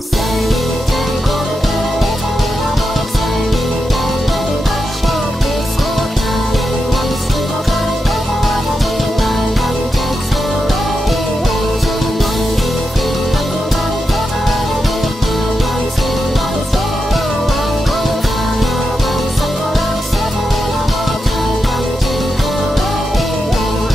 Say